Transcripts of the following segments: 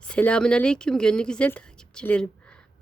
Selamün Aleyküm gönlü güzel takipçilerim.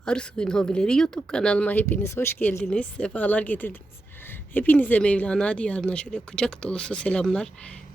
Arı Hobileri YouTube kanalıma hepiniz hoş geldiniz. Sefalar getirdiniz. Hepinize Mevlana diyarına şöyle kucak dolusu selamlar.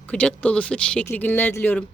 Kucak dolusu çiçekli günler diliyorum.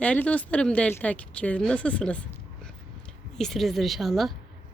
Değerli dostlarım, değerli takipçilerim nasılsınız? İyisinizdir inşallah.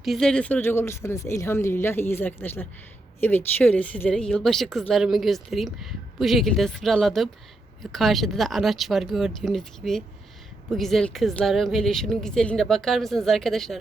Bizleri de soracak olursanız elhamdülillah iyiyiz arkadaşlar. Evet şöyle sizlere yılbaşı kızlarımı göstereyim. Bu şekilde sıraladım. Karşıda da anaç var gördüğünüz gibi. Bu güzel kızlarım. Hele şunun güzelliğine bakar mısınız arkadaşlar?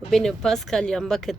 Bu benim paskalyam bakın.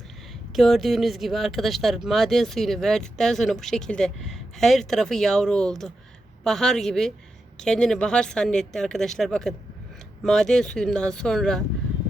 Gördüğünüz gibi arkadaşlar maden suyunu verdikten sonra bu şekilde her tarafı yavru oldu. Bahar gibi kendini bahar zannetti arkadaşlar bakın. Maden suyundan sonra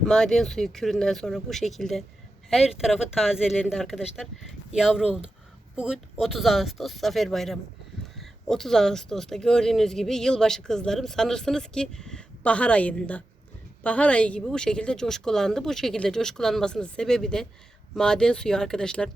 maden suyu küründen sonra bu şekilde her tarafı tazelendi arkadaşlar. Yavru oldu. Bugün 30 Ağustos Zafer Bayramı. 30 Ağustos'ta gördüğünüz gibi yılbaşı kızlarım sanırsınız ki bahar ayında. Bahar ayı gibi bu şekilde coşkulandı. Bu şekilde coşkulanmasının sebebi de maden suyu arkadaşlar.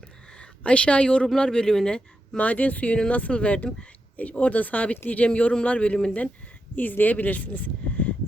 Aşağı yorumlar bölümüne maden suyunu nasıl verdim e, orada sabitleyeceğim yorumlar bölümünden izleyebilirsiniz.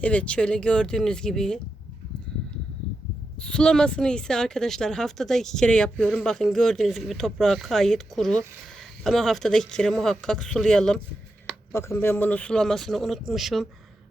Evet şöyle gördüğünüz gibi Sulamasını ise arkadaşlar haftada iki kere yapıyorum. Bakın gördüğünüz gibi toprağı kayıt kuru. Ama haftada iki kere muhakkak sulayalım. Bakın ben bunu sulamasını unutmuşum.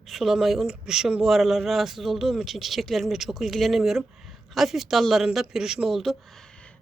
Sulamayı unutmuşum. Bu aralar rahatsız olduğum için çiçeklerimle çok ilgilenemiyorum. Hafif dallarında pürüşme oldu.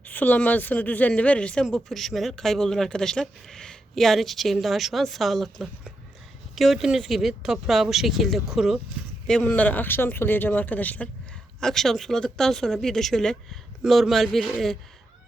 Sulamasını düzenli verirsem bu pürüşmeler kaybolur arkadaşlar. Yani çiçeğim daha şu an sağlıklı. Gördüğünüz gibi toprağı bu şekilde kuru. Ben bunları akşam sulayacağım arkadaşlar. Akşam suladıktan sonra bir de şöyle normal bir e,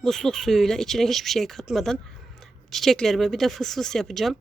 musluk suyuyla içine hiçbir şey katmadan çiçeklerime bir de fıs fıs yapacağım.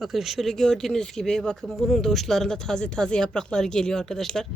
Bakın şöyle gördüğünüz gibi bakın bunun da uçlarında taze taze yaprakları geliyor arkadaşlar.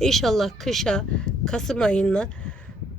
İnşallah kışa Kasım ayına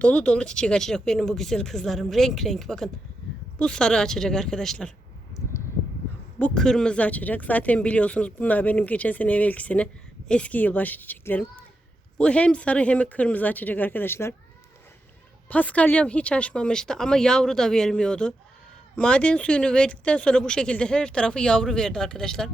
dolu dolu çiçek açacak benim bu güzel kızlarım. Renk renk bakın. Bu sarı açacak arkadaşlar. Bu kırmızı açacak. Zaten biliyorsunuz bunlar benim geçen sene evvelki sene eski yılbaşı çiçeklerim. Bu hem sarı hem kırmızı açacak arkadaşlar. Paskalyam hiç açmamıştı ama yavru da vermiyordu. Maden suyunu verdikten sonra bu şekilde her tarafı yavru verdi arkadaşlar.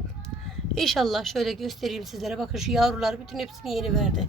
İnşallah şöyle göstereyim sizlere. Bakın şu yavrular bütün hepsini yeni verdi.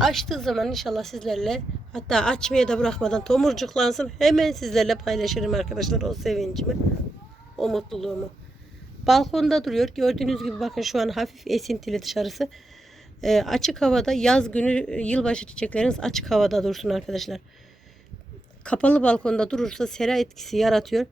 Açtığı zaman inşallah sizlerle hatta açmaya da bırakmadan tomurcuklansın hemen sizlerle paylaşırım arkadaşlar o sevincimi. O mutluluğumu. Balkonda duruyor. Gördüğünüz gibi bakın şu an hafif esintili dışarısı. E, açık havada yaz günü yılbaşı çiçekleriniz açık havada dursun arkadaşlar. Kapalı balkonda durursa sera etkisi yaratıyor.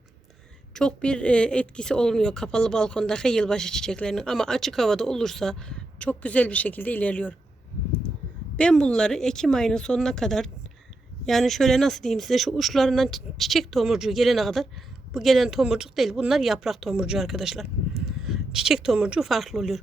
Çok bir e, etkisi olmuyor kapalı balkondaki yılbaşı çiçeklerinin ama açık havada olursa çok güzel bir şekilde ilerliyor. Ben bunları Ekim ayının sonuna kadar yani şöyle nasıl diyeyim size şu uçlarından çi- çiçek tomurcuğu gelene kadar bu gelen tomurcuk değil bunlar yaprak tomurcuğu arkadaşlar. Çiçek tomurcuğu farklı oluyor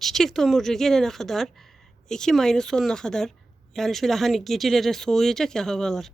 çiçek tomurcuğu gelene kadar Ekim ayının sonuna kadar yani şöyle hani gecelere soğuyacak ya havalar.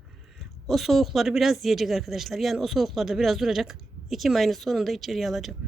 O soğukları biraz yiyecek arkadaşlar. Yani o soğuklarda biraz duracak. Ekim ayının sonunda içeriye alacağım.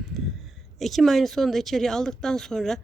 Ekim ayının sonunda içeriye aldıktan sonra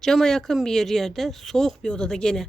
cama yakın bir yer yerde soğuk bir odada gene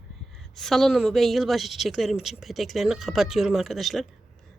salonumu ben yılbaşı çiçeklerim için peteklerini kapatıyorum arkadaşlar.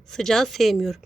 Sıcağı sevmiyorum.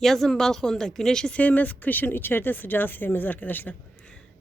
Yazın balkonda güneşi sevmez, kışın içeride sıcağı sevmez arkadaşlar.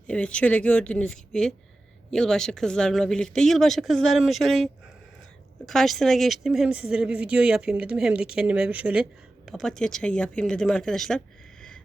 Evet şöyle gördüğünüz gibi yılbaşı kızlarımla birlikte yılbaşı kızlarımı şöyle karşısına geçtim. Hem sizlere bir video yapayım dedim hem de kendime bir şöyle papatya çayı yapayım dedim arkadaşlar.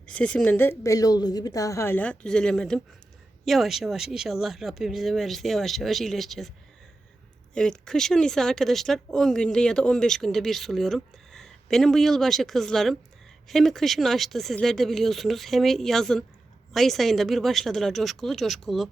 Sesimden de belli olduğu gibi daha hala düzelemedim. Yavaş yavaş inşallah Rabbim bize verirse yavaş yavaş iyileşeceğiz. Evet kışın ise arkadaşlar 10 günde ya da 15 günde bir suluyorum. Benim bu yılbaşı kızlarım hem kışın açtı sizler de biliyorsunuz hem yazın Mayıs ayında bir başladılar coşkulu coşkulu.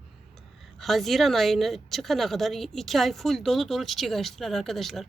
Haziran ayını çıkana kadar iki ay full dolu dolu çiçek açtılar arkadaşlar.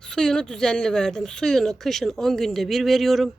Suyunu düzenli verdim. Suyunu kışın 10 günde bir veriyorum.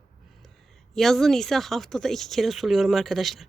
Yazın ise haftada iki kere suluyorum arkadaşlar.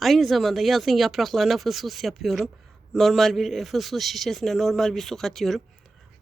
Aynı zamanda yazın yapraklarına fısfıs yapıyorum. Normal bir e, fısfıs şişesine normal bir su katıyorum.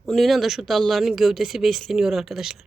Onunla da şu dallarının gövdesi besleniyor arkadaşlar.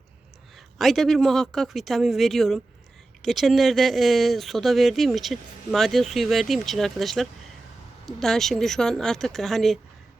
Ayda bir muhakkak vitamin veriyorum. Geçenlerde e, soda verdiğim için, maden suyu verdiğim için arkadaşlar daha şimdi şu an artık hani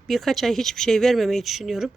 birkaç ay hiçbir şey vermemeyi düşünüyorum.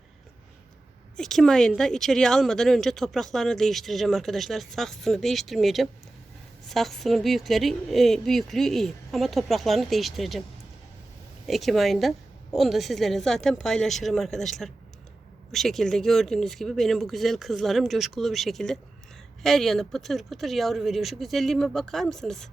Ekim ayında içeriye almadan önce topraklarını değiştireceğim arkadaşlar. Saksını değiştirmeyeceğim. Saksının büyükleri e, büyüklüğü iyi ama topraklarını değiştireceğim. Ekim ayında. Onu da sizlerle zaten paylaşırım arkadaşlar. Bu şekilde gördüğünüz gibi benim bu güzel kızlarım coşkulu bir şekilde her yanı pıtır pıtır yavru veriyor. Şu güzelliğime bakar mısınız?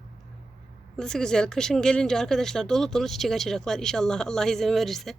Nasıl güzel. Kışın gelince arkadaşlar dolu dolu çiçek açacaklar. İnşallah Allah izin verirse.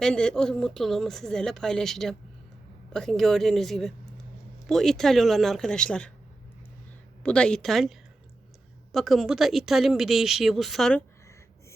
Ben de o mutluluğumu sizlerle paylaşacağım. Bakın gördüğünüz gibi. Bu ithal olan arkadaşlar. Bu da ithal. Bakın bu da ithalin bir değişiği. Bu sarı.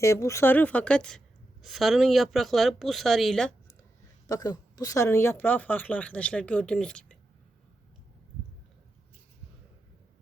E, bu sarı fakat sarının yaprakları bu sarıyla bakın bu sarının yaprağı farklı arkadaşlar gördüğünüz gibi.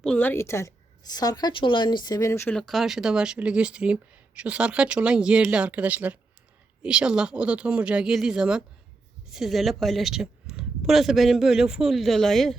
Bunlar ithal. Sarkaç olan ise benim şöyle karşıda var şöyle göstereyim. Şu sarkaç olan yerli arkadaşlar. İnşallah o da tomurcuğa geldiği zaman sizlerle paylaşacağım. Burası benim böyle full dolayı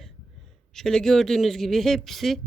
şöyle gördüğünüz gibi hepsi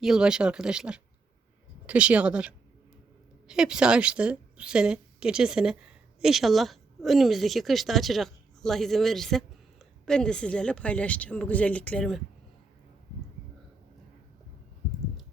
yılbaşı arkadaşlar. Köşeye kadar. Hepsi açtı bu sene, geçen sene. İnşallah önümüzdeki kışta açacak Allah izin verirse. Ben de sizlerle paylaşacağım bu güzelliklerimi.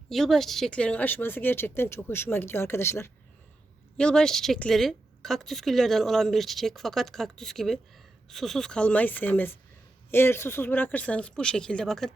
Yılbaşı çiçeklerinin açması gerçekten çok hoşuma gidiyor arkadaşlar. Yılbaşı çiçekleri kaktüs güllerden olan bir çiçek fakat kaktüs gibi susuz kalmayı sevmez. Eğer susuz bırakırsanız bu şekilde bakın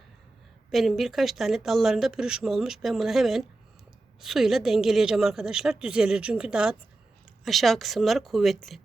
benim birkaç tane dallarında pürüşme olmuş. Ben bunu hemen suyla dengeleyeceğim arkadaşlar. Düzelir çünkü daha aşağı kısımları kuvvetli.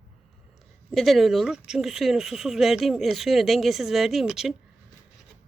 Neden öyle olur? Çünkü suyunu susuz verdiğim, e, suyunu dengesiz verdiğim için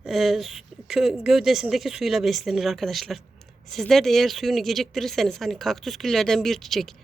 e, gövdesindeki suyla beslenir arkadaşlar. Sizler de eğer suyunu geciktirirseniz hani kaktüs güllerden bir çiçek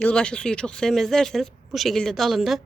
yılbaşı suyu çok sevmez derseniz bu şekilde dalında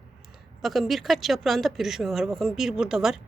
bakın birkaç yaprağında pürüşme var. Bakın bir burada var.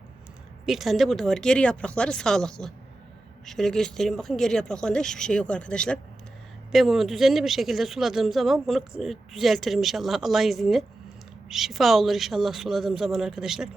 Bir tane de burada var. Geri yaprakları sağlıklı. Şöyle göstereyim. Bakın geri yapraklarında hiçbir şey yok arkadaşlar. Ben bunu düzenli bir şekilde suladığım zaman bunu e, düzeltirim inşallah. Allah izniyle. Şifa olur inşallah suladığım zaman arkadaşlar.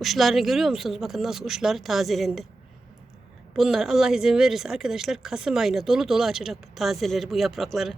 Uçlarını görüyor musunuz? Bakın nasıl uçları tazelendi. Bunlar Allah izin verirse arkadaşlar Kasım ayına dolu dolu açacak bu tazeleri, bu yaprakları.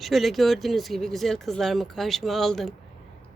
Şöyle gördüğünüz gibi güzel kızlarımı karşıma aldım.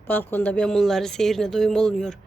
Balkonda ben bunları seyrine doyum olmuyor.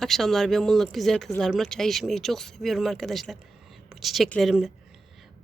Akşamlar ben bununla güzel kızlarımla çay içmeyi çok seviyorum arkadaşlar. Bu çiçeklerimle.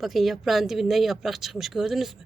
Bakın yaprağın dibinden yaprak çıkmış gördünüz mü?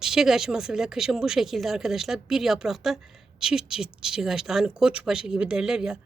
Çiçek açması bile kışın bu şekilde arkadaşlar. Bir yaprakta çift çift çiçek açtı. Hani koçbaşı gibi derler ya.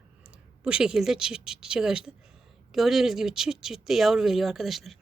Bu şekilde çift çift çiçek açtı. Gördüğünüz gibi çift çift de yavru veriyor arkadaşlar.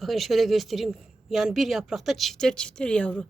Bakın şöyle göstereyim. Yani bir yaprakta çifter çifter yavru.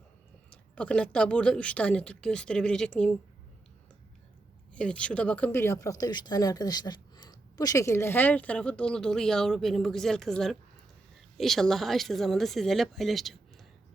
Bakın hatta burada üç tane Türk gösterebilecek miyim? Evet şurada bakın bir yaprakta üç tane arkadaşlar. Bu şekilde her tarafı dolu dolu yavru benim bu güzel kızlarım. İnşallah açtığı zaman da sizlerle paylaşacağım.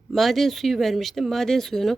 Maden suyu vermiştim. Maden suyunu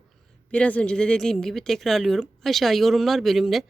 biraz önce de dediğim gibi tekrarlıyorum. Aşağı yorumlar bölümüne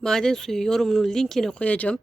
maden suyu yorumunun linkini koyacağım.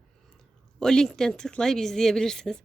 O linkten tıklayıp izleyebilirsiniz.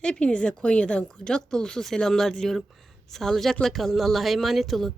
Hepinize Konya'dan kucak dolusu selamlar diliyorum. Sağlıcakla kalın. Allah'a emanet olun.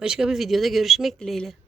Başka bir videoda görüşmek dileğiyle.